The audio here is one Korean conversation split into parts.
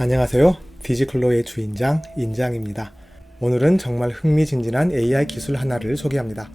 안녕하세요. 디지클로의 주인장 인장입니다. 오늘은 정말 흥미진진한 AI 기술 하나를 소개합니다.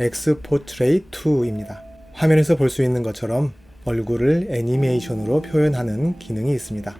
엑스포트레이 2입니다. 화면에서 볼 수 있는 것처럼 얼굴을 애니메이션으로 표현하는 기능이 있습니다.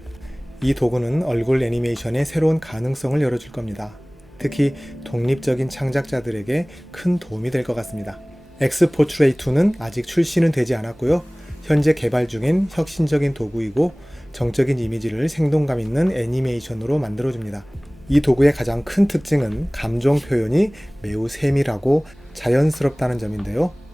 이 도구는 얼굴 애니메이션의 새로운 가능성을 열어줄 겁니다. 특히 독립적인 창작자들에게 큰 도움이 될 것 같습니다. 엑스포트레이 2는 아직 출시는 되지 않았고요. 현재 개발 중인 혁신적인 도구이고 정적인 이미지를 생동감 있는 애니메이션으로 만들어줍니다. 이 도구의 가장 큰 특징은 감정 표현이 매우 세밀하고 자연스럽다는 점인데요.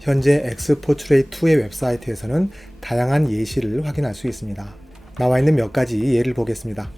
현재 엑스포트레이 2의 웹사이트에서는 다양한 예시를 확인할 수 있습니다. 나와 있는 몇 가지 예를 보겠습니다.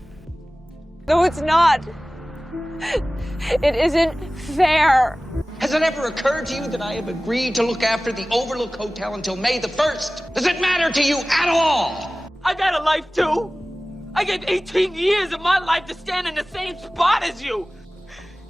No, it's not. It isn't fair. Has it ever occurred to you that I have agreed to look after the Overlook Hotel until May the 1st? Does it matter to you at all? I got a life too. I gave 18 years of my life to stand in the same spot as you.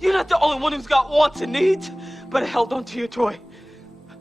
You're not the only one who's got wants and needs, but I held on to your toy.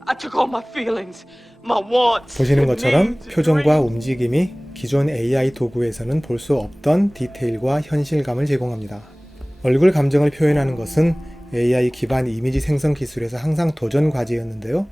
I took all my feelings, my wants. 보시는 and 것처럼 표정과. 움직임이 기존 AI 도구에서는 볼 수 없던 디테일과 현실감을 제공합니다. 얼굴 감정을 표현하는 것은 AI 기반 이미지 생성 기술에서 항상 도전 과제였는데요.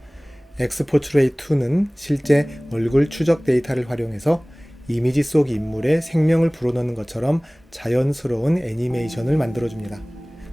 엑스포트레이 2는 실제 얼굴 추적 데이터를 활용해서 이미지 속 인물에 생명을 불어넣는 것처럼 자연스러운 애니메이션을 만들어줍니다.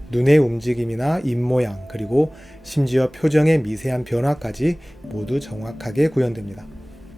눈의 움직임이나 입모양, 그리고 심지어 표정의 미세한 변화까지 모두 정확하게 구현됩니다.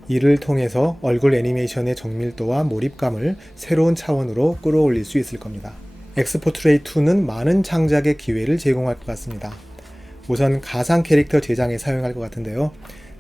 이를 통해서 얼굴 애니메이션의 정밀도와 몰입감을 새로운 차원으로 끌어올릴 수 있을 겁니다. 엑스포트레이 2는 많은 창작의 기회를 제공할 것 같습니다. 우선 가상 캐릭터 제작에 사용할 것 같은데요.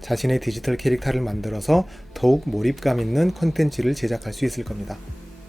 자신의 디지털 캐릭터를 만들어서 더욱 몰입감 있는 콘텐츠를 제작할 수 있을 겁니다.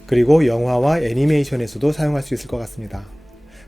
그리고 영화와 애니메이션에서도 사용할 수 있을 것 같습니다.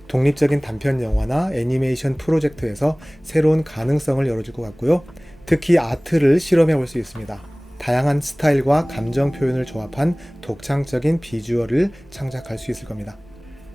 독립적인 단편 영화나 애니메이션 프로젝트에서 새로운 가능성을 열어줄 것 같고요. 특히 아트를 실험해 볼 수 있습니다. 다양한 스타일과 감정 표현을 조합한 독창적인 비주얼을 창작할 수 있을 겁니다.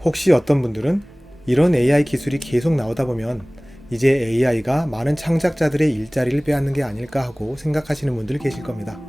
혹시 어떤 분들은 이런 AI 기술이 계속 나오다 보면 이제 AI가 많은 창작자들의 일자리를 빼앗는 게 아닐까 하고 생각하시는 분들 계실 겁니다.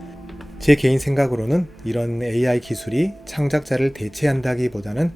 제 개인 생각으로는 이런 AI 기술이 창작자를 대체한다기보다는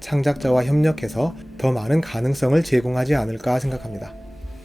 창작자와 협력해서 더 많은 가능성을 제공하지 않을까 생각합니다.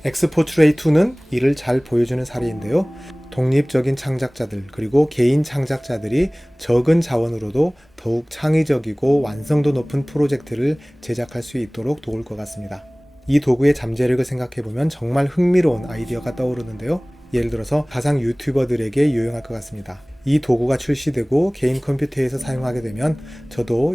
엑스포트레이 2는 이를 잘 보여주는 사례인데요. 독립적인 창작자들 그리고 개인 창작자들이 적은 자원으로도 더욱 창의적이고 완성도 높은 프로젝트를 제작할 수 있도록 도울 것 같습니다. 이 도구의 잠재력을 생각해보면 정말 흥미로운 아이디어가 떠오르는데요. 예를 들어서 가상 유튜버들에게 유용할 것 같습니다. 이 도구가 출시되고 개인 컴퓨터에서 사용하게 되면 저도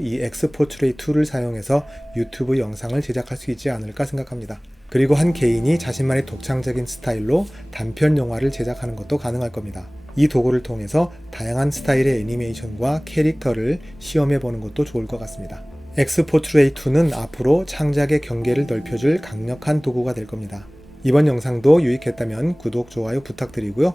이 엑스포트레이 2를 사용해서 유튜브 영상을 제작할 수 있지 않을까 생각합니다. 그리고 한 개인이 자신만의 독창적인 스타일로 단편 영화를 제작하는 것도 가능할 겁니다. 이 도구를 통해서 다양한 스타일의 애니메이션과 캐릭터를 시험해 보는 것도 좋을 것 같습니다. 엑스포트레이 2는 앞으로 창작의 경계를 넓혀줄 강력한 도구가 될 겁니다. 이번 영상도 유익했다면 구독, 좋아요 부탁드리고요.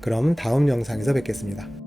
그럼 다음 영상에서 뵙겠습니다.